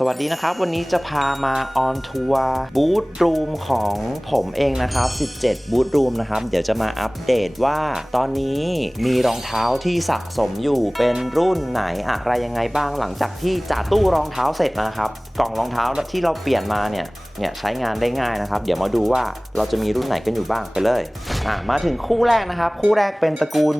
สวัสดีนะครับ วันนี้จะพามาออนทัวร์บูธรูมของผมเองนะครับ 17 บูธรูมนะครับ เดี๋ยวจะมาอัปเดตว่า ตอนนี้มีรองเท้าที่สะสมอยู่เป็นรุ่นไหนอะไรยังไงบ้างหลังจากที่จัดตู้รองเท้าเสร็จนะครับ กล่องรองเท้าที่เราเปลี่ยนมาเนี่ยเนี่ยใช้งานได้ง่ายนะครับ เดี๋ยวมาดูว่าเราจะมีรุ่นไหนกันอยู่บ้างไปเลยอะมาถึงคู่แรกนะครับ คู่แรกเป็นตระกูล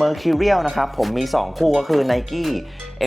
Mercurial นะครับ ผมมี 2 คู่ก็คือ Nike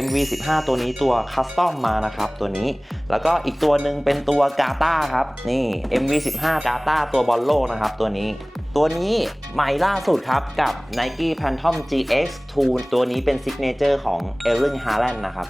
MV15 ตัวนี้ตัวคัสตอมมานะครับตัวนี้แล้วก็อีกตัวหนึ่งเป็นตัวกาตาครับนี่ MV15 กาตาตัวบอลโลนะครับตัวนี้ ตัวนี้ใหม่ล่าสุดครับ กับ Nike Phantom GX 2ตัวนี้เป็นซิกเนเจอร์ของ e r l i n g Haaland นะครับ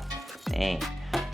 นี่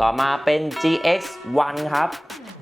ต่อมาเป็น GX1 ครับ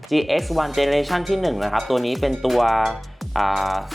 GX1 Generation ที่ 1 นะครับ ตัวนี้เป็นตัว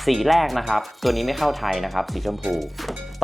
สีแรกนะครับ ตัวนี้ไม่เข้าไทยนะครับ สีชมพู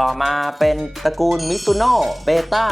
ต่อมาเป็นตระกูล Mizuno Beta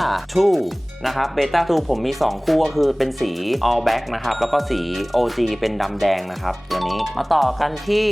2นะครับ Beta 2ผมมี 2 คู่ก็คือเป็นสี All Black นะครับ แล้วก็สี OG เป็นดำแดงนะครับ ตัวนี้มาต่อกันที่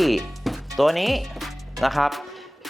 ตัวนี้นะครับ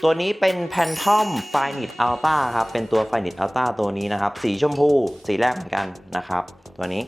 ตัวนี้เป็น Phantom Finite Ultra ครับ เป็นตัว Finite Ultra ตัวนี้นะครับ สีชมพู สีแรกเหมือนกันนะครับ ตัวนี้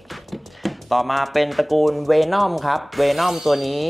ต่อมาเป็นตระกูล Venom ครับ Venom ตัวนี้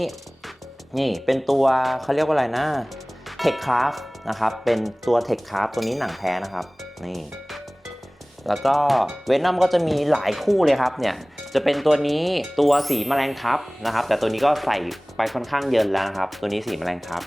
นี่เป็นตัวเขาเรียกว่าอะไรนะ Tech Craft นะครับ เป็นตัว Tech Craft ตัวนี้หนังแท้นะครับ นี่ แล้วก็ Venom ก็จะมีหลายคู่เลยครับ เนี่ย จะเป็นตัวนี้ตัวสีแมลงทับนะครับ แต่ตัวนี้ก็ใส่ไปค่อนข้างเยินแล้วนะครับ ตัวนี้สีแมลงทับ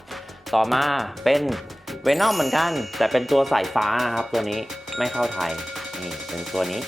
ต่อมาเป็น Venom เหมือนกัน แต่เป็นตัวสายฟ้านะครับ ตัวนี้ไม่เข้าไทย นี่ เป็นตัวนี้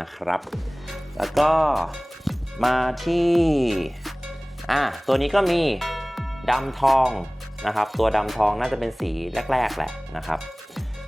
นะครับ แล้วก็มาที่ อะ ตัวนี้ก็มีดำทอง นะครับ ตัวดำทองน่าจะเป็นสีแรก ๆ แหละนะครับ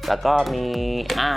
แล้วก็มีอ่า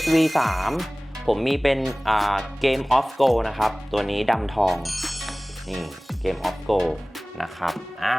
HV3 ผมมีเป็นอ่า Game of Go นะครับ ตัวนี้ดำทอง นี่ Game of Go นะครับอ่า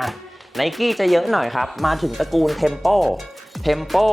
ไนกี้จะเยอะหน่อยครับ มาถึงตระกูล Tempo Tempo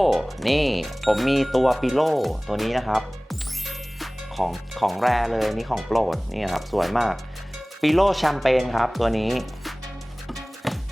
นี่ผมมีตัวปิโลตัวนี้นะครับของของแรเลยนี่ของโปรดนี่ครับสวยมากปิโลแชมเปญครับตัวนี้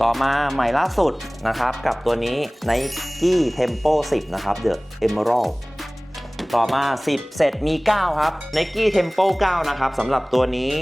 ต่อมาใหม่ล่าสุดนะครับกับตัวนี้ Nike Tempo 10 นะครับ The Emerald ต่อมา 10 เสร็จมี 9 ครับ Nike Tempo 9 นะครับสำหรับตัวนี้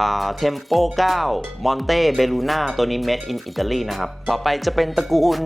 อ่า Tempo 9 Monte Belluna ตัวนี้ Made in Italy นะครับ ต่อไปจะเป็นตระกูล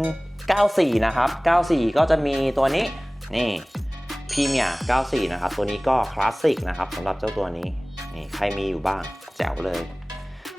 94 นะครับ 94 ก็จะมีตัวนี้ นี่พรีเมียร์94 นะครับ ตัวนี้ก็คลาสสิกนะครับสำหรับเจ้าตัวนี้ นี่ใครมีอยู่บ้าง แจ๋วเลย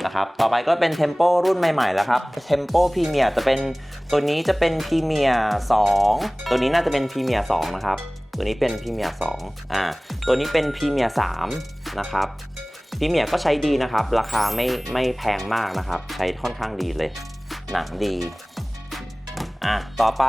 นะครับต่อไปก็เป็น Tempo รุ่นใหม่ๆแล้วครับ Tempo Premier จะเป็นตัวนี้จะเป็น Premier 2ตัวนี้น่าจะเป็น Premier 2นะครับตัวนี้เป็น Premier 2อ่าตัวนี้เป็น Premier 3นะครับ Premier ก็ใช้ดีนะครับ ราคาไม่ไม่แพงมากนะครับ ใช้ค่อนข้างดีเลย หนังดีอะต่อไป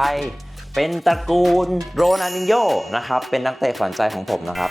เป็นตระกูลโรนันิโยนะครับเป็นนักเตะขวัญใจของผมนะครับ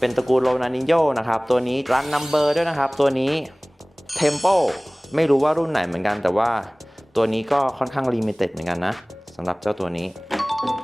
เป็นตระกูลโรนันิโยนะครับตัวนี้รันนัมเบอร์ด้วยนะครับ ตัวนี้ Tempo ไม่รู้ว่ารุ่นไหนเหมือนกันแต่ว่าตัวนี้ก็ค่อนข้างลิมิเต็ดเหมือนกันนะสำหรับเจ้าตัวนี้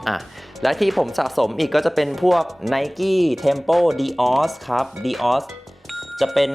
อะและที่ผมสะสมอีกก็จะเป็นพวก Nike Tempo Dios ครับ Dios จะเป็น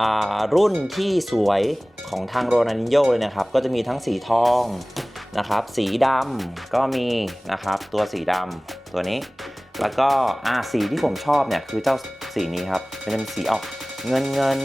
อ่ารุ่นที่สวยของทางโรนันโยเลยนะครับ ก็จะมีทั้งสีทองนะครับ สีดำก็มีนะครับ ตัวสีดำตัวนี้ แล้วก็อ่าสีที่ผมชอบเนี่ยคือเจ้าสีนี้ครับเป็นสีออกเงินเงิน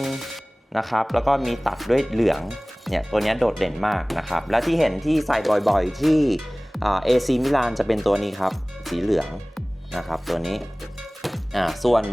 นะครับ แล้วก็มีตัดด้วยเหลือง เนี่ยตัวนี้โดดเด่นมากนะครับ และที่เห็นที่ใส่บ่อยๆ ที่เอ่า AC มิลานจะเป็นตัวนี้ครับ สีเหลืองนะครับตัวนี้อ่าส่วน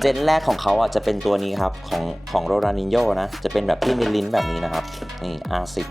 เจนแรกของเขาอะจะเป็นตัวนี้ครับของของโรนานิโยนะ จะเป็นแบบที่มีลิ้นแบบนี้นะครับ นี่ R10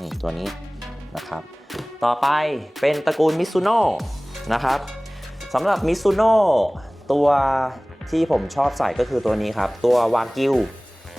นี่ตัวนี้นะครับ ต่อไปเป็นตระกูลมิซูโน่นะครับสำหรับมิซูโน่ตัวที่ผมชอบใส่ก็คือตัวนี้ครับ ตัววากิว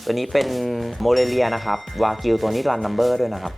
ตัวนี้เป็นโมเรเลียนะครับ วากิวตัวนี้รันนัมเบอร์ด้วยนะครับ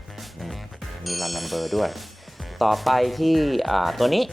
มีรันนัมเบอร์ด้วย ต่อไปที่ตัวนี้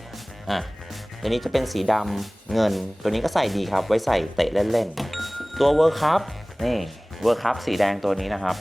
อะตัวนี้จะเป็นสีดำเงิน ตัวนี้ก็ใส่ดีครับ ไว้ใส่เตะเล่นๆ ตัวเวิร์คัพนี่เวิร์คัพสีแดงตัวนี้นะครับ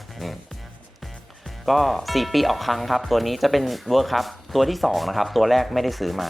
ก็ 4 ปีออกครั้งครับ ตัวนี้จะเป็นเวิร์คัพตัวที่ 2 นะครับ ตัวแรกไม่ได้ซื้อมา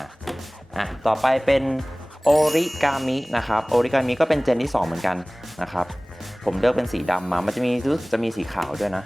อะต่อไปเป็นโอริกามินะครับโอริกามิก็เป็นเจนที่ 2 เหมือนกันนะครับ ผมเลือกเป็นสีดำมา มันจะมีรู้สึกจะมีสีขาวด้วยนะ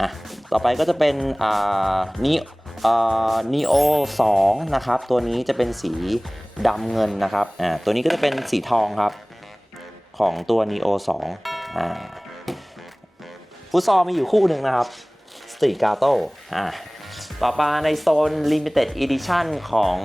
อะ ต่อไปก็จะเป็นอ่านีอ่านีโอ2นะครับ ตัวนี้จะเป็นสีดำเงินนะครับ อ่า ตัวนี้ก็จะเป็นสีทองครับ ของตัว Neo 2อ่า ฟุตซอลมีอยู่คู่หนึ่งนะครับสตรีกาโต้อ่า ต่อมาในโซน Limited Edition ของ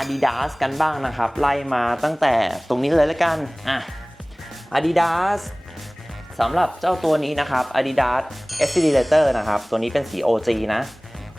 Adidas กันบ้างนะครับ ไล่มาตั้งแต่ตรงนี้เลยแล้วกัน อะ Adidas สำหรับเจ้าตัวนี้นะครับ Adidas Accelerator นะครับ ตัวนี้เป็นสี OG นะ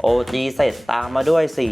OG เสร็จตามมาด้วยสี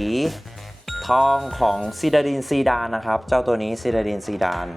ทองของซีดาดินซีดานนะครับ เจ้าตัวนี้ซีดาดินซีดาน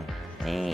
นี่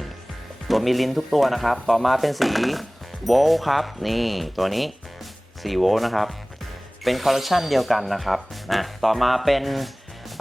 ตัวมีลิ้นทุกตัวนะครับ ต่อมาเป็นสีโวลครับ นี่ตัวนี้สีโวลนะครับ เป็นคอลเลคชันเดียวกันนะครับนะต่อมาเป็น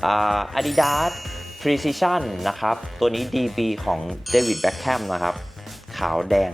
อา Adidas Precision นะครับ ตัวนี้ DB ของ David Beckham นะครับาวแดง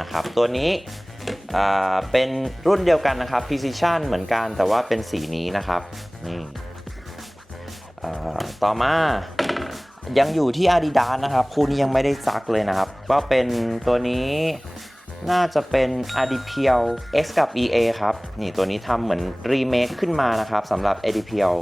นะครับ ตัวนี้เป็นรุ่นเดียวกันนะครับ Precision เหมือนกันแต่ว่าเป็นสีนี้นะครับนี่ต่อมายังอยู่ที่ Adidas นะครับ คู่นี้ยังไม่ได้ซักเลยนะครับ ก็เป็นตัวนี้น่าจะเป็น a d i p i l X กับ EA ครับ นี่ตัวนี้ทำเหมือนรีเมคขึ้นมานะครับสำหรับ a d i p i l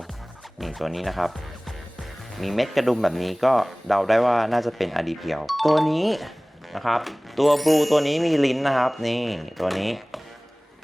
นี่ตัวนี้นะครับ มีเม็ดกระดุมแบบนี้ก็เดาได้ว่าน่าจะเป็น a d i p i l ตัวนี้ นะครับ ตัวบลูตัวนี้มีลิ้นนะครับ นี่ตัวนี้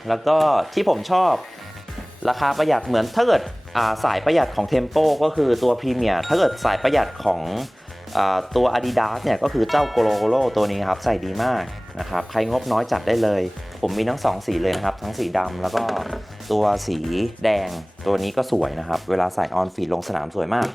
แล้วก็ที่ผมชอบราคาประหยัดเหมือนถ้าเกิดาสายประหยัดของ Tempo ก็คือตัวพรีเมียร์ถ้าเกิดสายประหยัดของอตัว Adidas เนี่ยก็คือเจ้าโกโลโกโลตัวนี้ครับ ใส่ดีมากนะครับ ใครงบน้อยจัดได้เลย ผมมีทั้ง 2 สีเลยนะครับ ทั้งสีดำแล้วก็ตัวสีแดงตัวนี้ก็สวยนะครับ เวลาใส่ออนฟีดลงสนามสวยมาก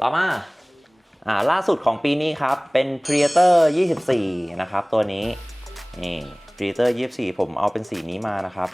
ต่อมา ล่าสุดของปีนี้ครับ เป็น Predator 24 นะครับ ตัวนี้นี่ Predator 24 ผมเอาเป็นสีนี้มานะครับ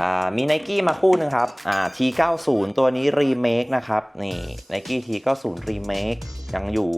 อ่ามีไนกี้มาคู่หนึงครับอ่า T90 ตัวนี้รีเมคนะครับนี่ไนกี้ T90 รีเมคยังอยู่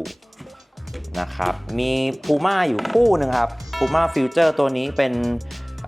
นะครับมี Puma อยู่คู่หนึงครับ Puma Future ตัวนี้เป็น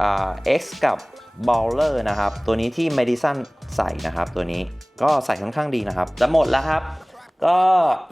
อ่า X กับ Baller นะครับ ตัวนี้ที่ Madison ใส่นะครับ ตัวนี้ก็ใส่ค่อนข้างดีนะครับ จะหมดแล้วครับ ก็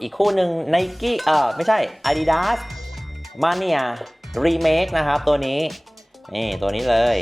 อีกคู่หนึ่ง Nike เอ่อไม่ใช่ Adidas Mania Remake นะครับ ตัวนี้ นี่ ตัวนี้เลย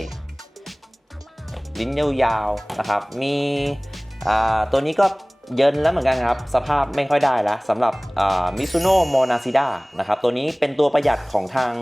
ลิ้นยาวๆนะครับ มีอ่าตัวนี้ก็เยินแล้วเหมือนกันครับ สภาพไม่ค่อยได้แล้วสำหรับมิซูโน่โมนาซิดานะครับ ตัวนี้เป็นตัวประหยัดของทาง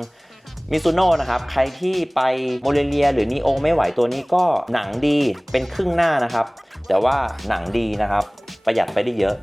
มิซูโน่นะครับ ใครที่ไปโมเรเลีย หรือนีโอไม่ไหวตัวนี้ก็หนังดีเป็นครึ่งหน้านะครับ แต่ว่าหนังดีนะครับ ประหยัดไปได้เยอะ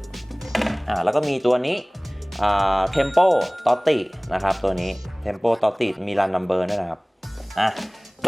อ่าแล้วก็มีตัวนี้เทมโปตอตินะครับตัวนี้เทมโปตอติมีรันนัมเบอร์ด้วยนะครับอะ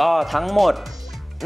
ก็ทั้งหมด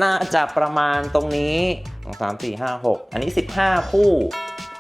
น่าจะประมาณตรงนี้2 3 4 5 6อันนี้ 15 คู่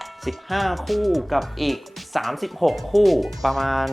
15 คู่กับอีก 36 คู่ประมาณ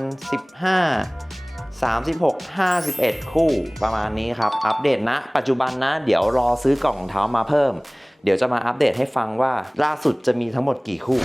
15 36 51 คู่ประมาณนี้ครับ อัปเดตนะ ปัจจุบันนะ เดี๋ยวรอซื้อกล่องเท้ามาเพิ่ม เดี๋ยวจะมาอัปเดตให้ฟังว่าล่าสุดจะมีทั้งหมดกี่คู่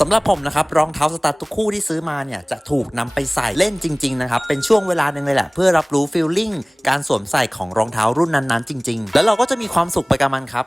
สำหรับผมนะครับรองเท้าสตาร์ททุกคู่ที่ซื้อมาเนี่ยจะถูกนำไปใส่เล่นจริงๆนะครับเป็นช่วงเวลาหนึ่งเลยแหละเพื่อรับรู้ฟีลลิ่งการสวมใส่ของรองเท้ารุ่นนั้นๆจริง ๆ แล้วเราก็จะมีความสุขไปกับมันครับ